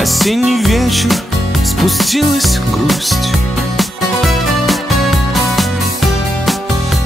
Осенний вечер спустилась грусть.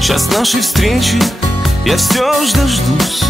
Час нашей встречи я все ж дождусь.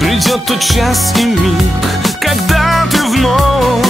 Придет тот час и миг, когда ты вновь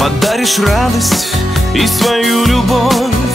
Подаришь радость и свою любовь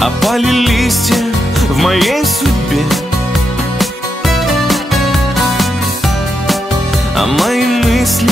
Опали листья в моей судьбе. А мои мысли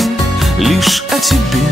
лишь о тебе.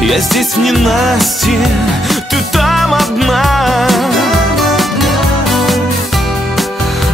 Я здесь в ненастье, ты там одна.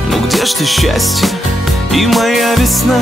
Ну где ж ты счастье и моя весна?